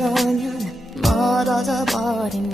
나서면 멀어져 버리는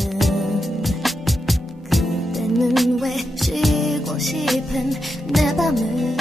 그대는 왜 쉬고 싶은 내 밤을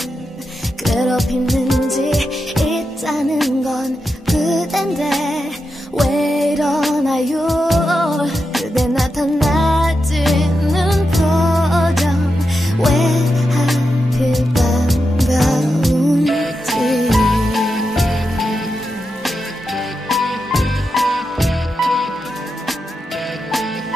괴롭히는지 있다는 건 그댄데 왜 이러나요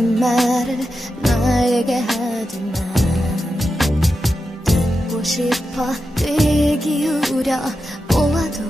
무슨 말을 나에게 하지만 듣고 싶어 귀 기울여 보아도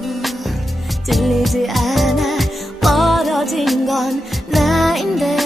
들리지 않아. 멀어진 건 나인데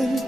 은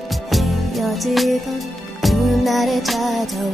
헤어지던 그날에 찾아와.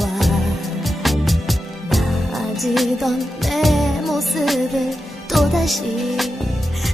나아지던 내 모습을 또다시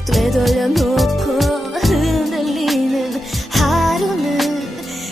되돌려 놓고 흔들리는 하루는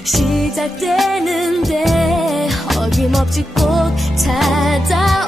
시작되는데 어김없이 꼭 찾아